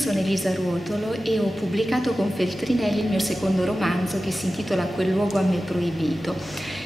Sono Elisa Ruotolo e ho pubblicato con Feltrinelli il mio secondo romanzo che si intitola Quel luogo a me proibito.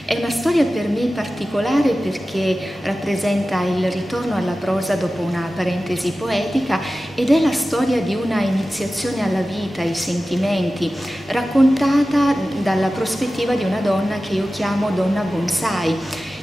È una storia per me particolare perché rappresenta il ritorno alla prosa dopo una parentesi poetica ed è la storia di una iniziazione alla vita, ai sentimenti, raccontata dalla prospettiva di una donna che io chiamo donna bonsai.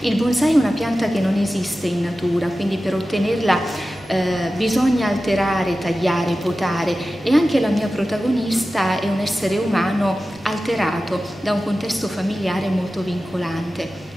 Il bonsai è una pianta che non esiste in natura, quindi per ottenerla eh, bisogna alterare, tagliare, potare e anche la mia protagonista è un essere umano alterato da un contesto familiare molto vincolante.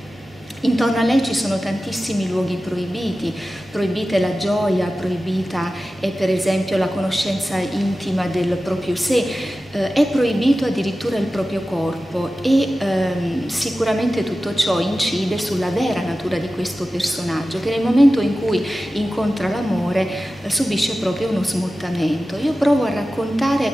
Intorno a lei ci sono tantissimi luoghi proibiti, proibita è la gioia, proibita è per esempio la conoscenza intima del proprio sé, eh, è proibito addirittura il proprio corpo e ehm, sicuramente tutto ciò incide sulla vera natura di questo personaggio che nel momento in cui incontra l'amore eh, subisce proprio uno smottamento. Io provo a raccontare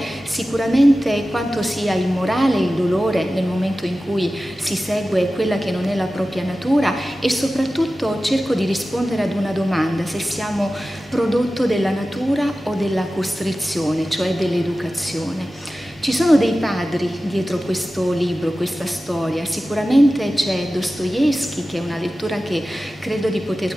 sicuramente quanto sia immorale il dolore nel momento in cui si segue quella che non è la propria natura e soprattutto cerco di rispondere ad una domanda, se siamo prodotto della natura o della costrizione, cioè dell'educazione. Ci sono dei padri dietro questo libro, questa storia. Sicuramente c'è Dostoevsky, che è una lettura che credo di poter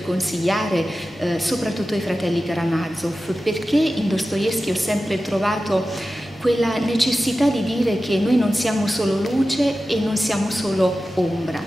consigliare eh, soprattutto ai fratelli Karamazov, perché in Dostoevsky ho sempre trovato quella necessità di dire che noi non siamo solo luce e non siamo solo ombra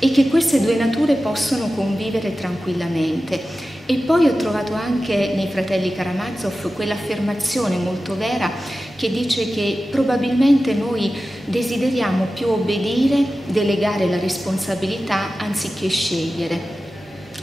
e che queste due nature possono convivere tranquillamente. E poi ho trovato anche nei fratelli Karamazov quell'affermazione molto vera che dice che probabilmente noi desideriamo più obbedire, delegare la responsabilità anziché scegliere.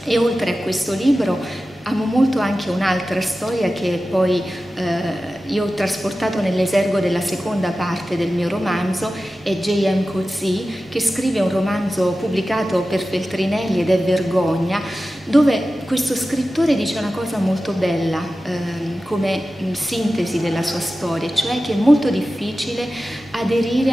E oltre a questo libro amo molto anche un'altra storia che poi eh, io ho trasportato nell'esergo della seconda parte del mio romanzo, è J.M. Coetzee, che scrive un romanzo pubblicato per Feltrinelli ed è Vergogna, dove questo scrittore dice una cosa molto bella eh, come sintesi della sua storia, cioè che è molto difficile aderire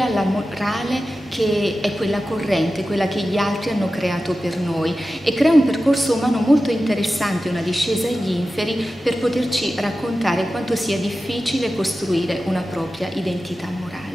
alla morale che è quella corrente, quella che gli altri hanno creato per noi e crea un percorso umano molto interessante, una discesa agli inferi per poterci raccontare quanto sia difficile costruire una propria identità morale.